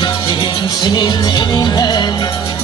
çektiğim senin elinden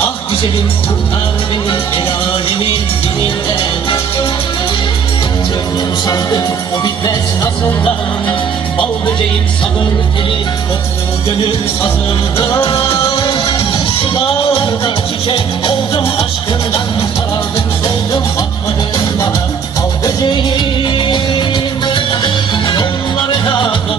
Ah güzelim kurtar beni el alemin dilinden. Tırdım sandım o bitmez nasıldan Bal böceğim sabır teli koptu gönül sazımdan Şu dağlarda çiçek